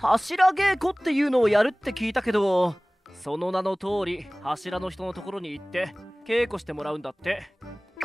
柱稽古っていうのをやるって聞いたけどその名の通り柱の人のところに行って稽古してもらうんだって。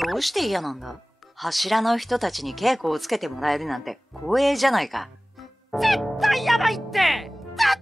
どうして嫌なんだ？柱の人たちに稽古をつけてもらえるなんて光栄じゃないか。絶対やばいって！だっ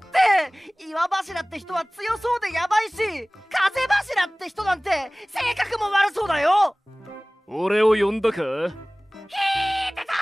て岩柱って人は強そうでやばいし風柱って人なんて性格も悪そうだよ！俺を呼んだか？引いてた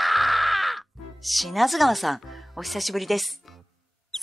品津川さん、お久しぶりです。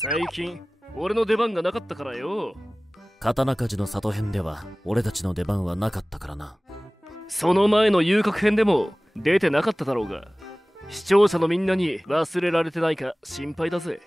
最近俺の出番がなかったからよ。刀鍛冶の里編では俺たちの出番はなかったからな。その前の遊郭編でも出てなかっただろうが。視聴者のみんなに忘れられてないか心配だぜ。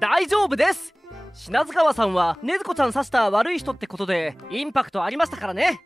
大丈夫です。品津川さんは禰豆子ちゃん刺した悪い人ってことでインパクトありましたからね。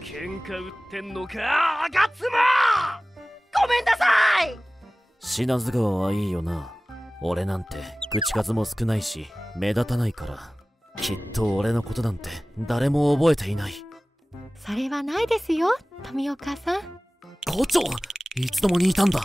喧嘩売ってんのか？あガッツマごめんなさい！品津川はいいよな俺なんて口数も少ないし目立たないからきっと俺のことなんて誰も覚えていない。それはないですよ富岡さん。校長いつの間にいたんだ。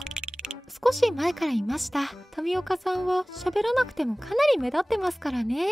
少し前からいました。富岡さんは喋らなくてもかなり目立ってますからね。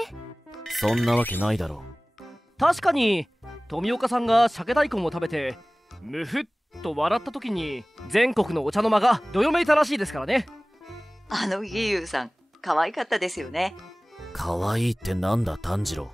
そんなわけないだろ確かに富岡さんが鮭大根を食べてムフッと笑った時に全国のお茶の間がどよめいたらしいですからねあの義勇さん、可愛かったですよね。可愛いってなんだ炭治郎。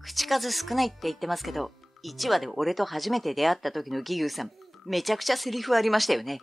口数少ないって言ってますけど、1話で俺と初めて出会った時の義勇さん、めちゃくちゃセリフありましたよね。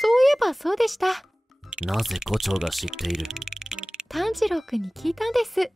そういえばそうでした。なぜ校長が知っている？炭治郎くんに聞いたんです。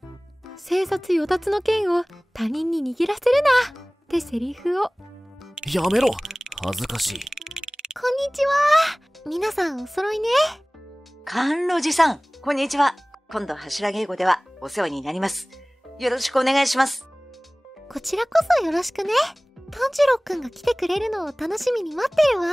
生殺与奪の剣を他人に握らせるなってセリフを。やめろ！恥ずかしい。こんにちは。皆さんお揃いね甘露寺さん、こんにちは。今度柱稽古ではお世話になります。よろしくお願いします。こちらこそよろしくね。炭治郎くんが来てくれるのを楽しみに待ってるわ。あ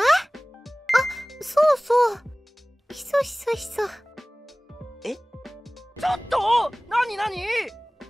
そうそう。ひそひそひそ。ちょっと！何何？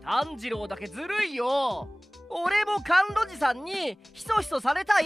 炭治郎だけずるいよ。俺も甘露寺さんにひそひそされたい。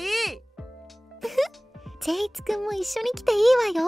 ジェイツくんも一緒に来ていいわよ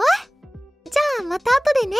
あまた後でね。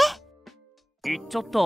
言っちゃった。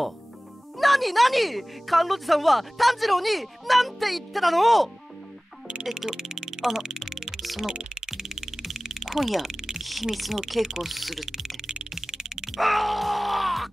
何何？甘露寺さんは炭治郎に何て言ってたの？えっと、あの、その、今夜、秘密の稽古をするって。あ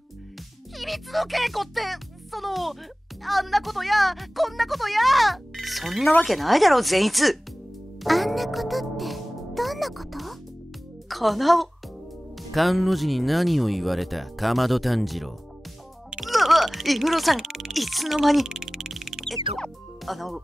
ー！秘密の稽古ってそのあんなことやこんなことや。そんなわけないだろ、善逸。あんなことってどんなこと？かなお。甘露寺に何を言われたかまど炭治郎うわ、イグロさん、いつの間に。えっと、あの、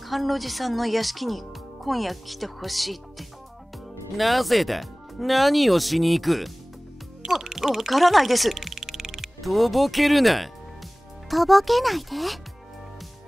甘露寺さんの屋敷に今夜来てほしいって。なぜだ何をしに行くわ、わからないです。とぼけるなとぼけないで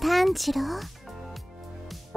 炭治郎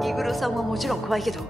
イグロさんはもちろん怖いけど、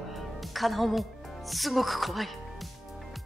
カナオもすごく怖い。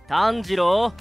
炭治郎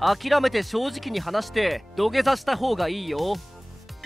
諦めて正直に話して土下座した方がいいよ。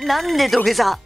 なんで土下座？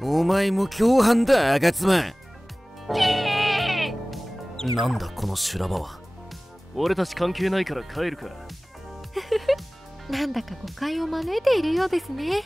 お前も共犯だ吾妻。なんだこの修羅場は。俺たち関係ないから帰るか。なんだか誤解を招いているようですね。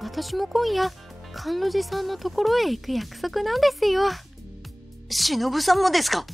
私も今夜甘露寺さんのところへ行く約束なんですよ。はい忍さんもですか？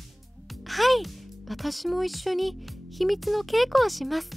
私も一緒に秘密の稽古をします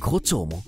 校長も？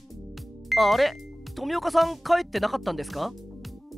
あれ？富岡さん帰ってなかったんですか？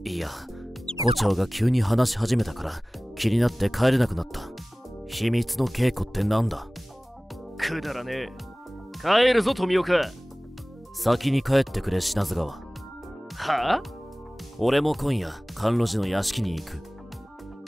いや校長が急に話し始めたから気になって帰れなくなった。秘密の稽古ってなんだ？くだらねえ。帰るぞ富岡。先に帰ってくれ品津川。はあ？俺も今夜甘露寺の屋敷に行く。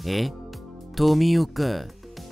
え？富岡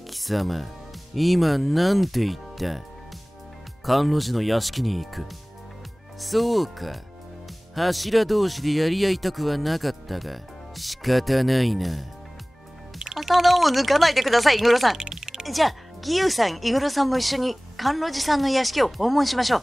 貴様今なんて言った？甘露寺の屋敷に行く。そうか。柱同士でやり合いたくはなかったが仕方ないな。刀を抜かないでください、イグロさん。じゃあ、義勇さん、イグロさんも一緒に甘露寺さんの屋敷を訪問しましょう。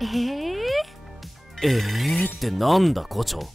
えー、ええー、ってなんだ校長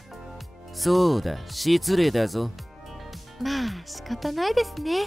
そうだ。失礼だぞ。まあ仕方ないですね。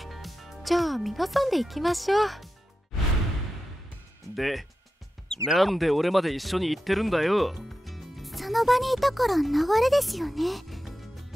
じゃあ皆さんで行きましょうでなんで俺まで一緒に行ってるんだよ？そその場にいたから流れですよね。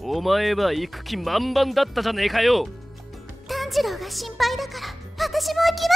お前は行く気満々だったじゃねえかよ！炭治郎が心配だから私も行きま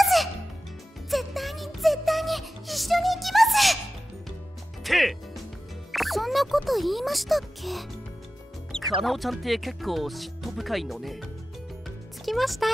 す。絶対に絶対に一緒に行きます。って！そんなこと言いましたっけ？かなおちゃんって結構嫉妬深いのね。着きました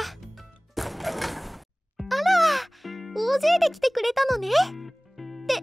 大勢で来てくれたのね。って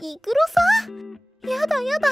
イクロさん？やだやだ。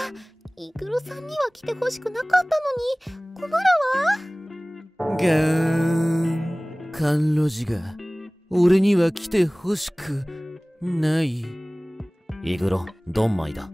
イクロさんには来てほしくなかったのに。困るわ。ガーン甘露寺が俺には来てほしくない。イグロドンマイだ。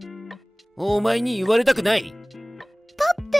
お前に言われたくない。だって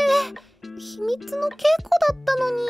秘密の稽古だったのに。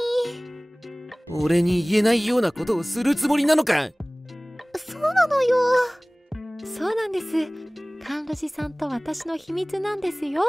俺に言えないようなことをするつもりなのか？そうなのよ。そうなんです。甘露寺さんと私の秘密なんですよ。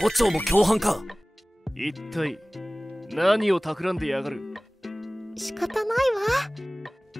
校長も共犯か。一体何を企んでやがる？仕方ないわ。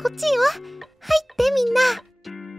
こっちよ。入ってみんな。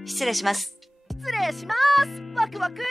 失礼します。失礼します。ワクワク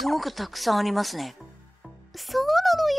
すごくたくさんありますね。そうなのよ。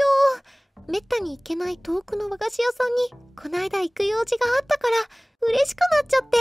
めったに行けない遠くの和菓子屋さんにこないだ行く用事があったから嬉しくなっちゃって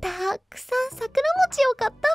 たくさん桜餅を買った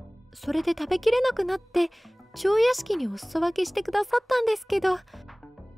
の。それで食べきれなくなって蝶屋敷にお裾分けしてくださったんですけど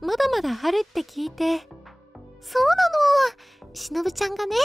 まだまだあるって聞いて。そうなの。しのぶちゃんがね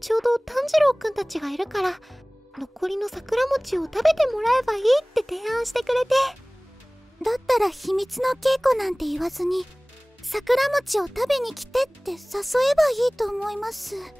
ちょうど炭治郎くんたちがいるから残りの桜餅を食べてもらえばいいって提案してくれて。だったら秘密の稽古なんて言わずに桜餅を食べに来てって誘えばいいと思います。ごめんね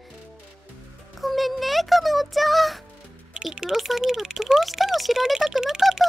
かなおちゃん。イクロさんにはどうしても知られたくなかった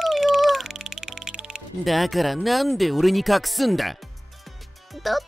のよ。だからなんで俺に隠すんだ？だって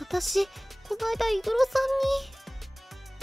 私この間イグロさ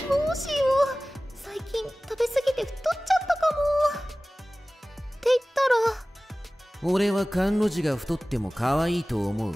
んにどうしよう俺は甘露寺が太っても可愛いと思う。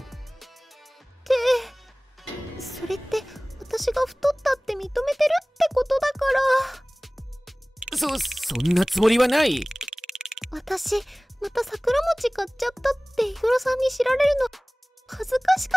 それって私が太ったって認めてるってことだから。そそんなつもりはない。私また桜餅買っちゃったってイグロさんに知られるの恥ずかしく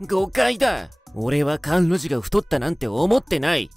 て。誤解だ。俺は甘露寺が太ったなんて思ってない。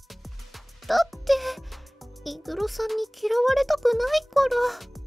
だってイグロさんに嫌われたくないから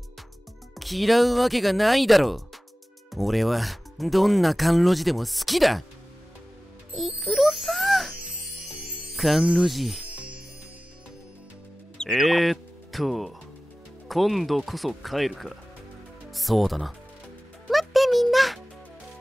嫌うわけがないだろう。俺はどんな甘露寺でも好きだ。イグロさ甘露寺。えー、っと今度こそ帰るか。そうだな。待ってみんな。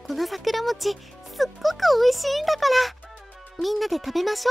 この桜餅すっごく美味しいんだから。みんなで食べましょ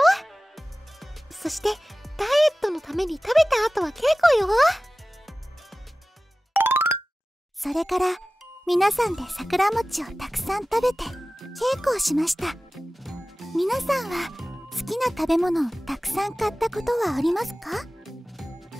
う。そしてダイエットのために食べた後は稽古よそれから皆さんで桜餅をたくさん食べて稽古をしました。皆さんは好きな食べ物をたくさん買ったことはありますか？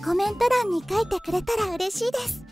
コメント欄に書いてくれたら嬉しいです。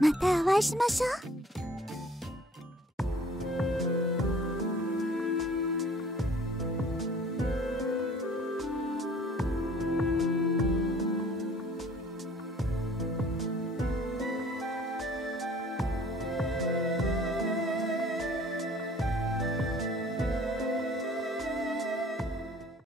またお会いしましょう。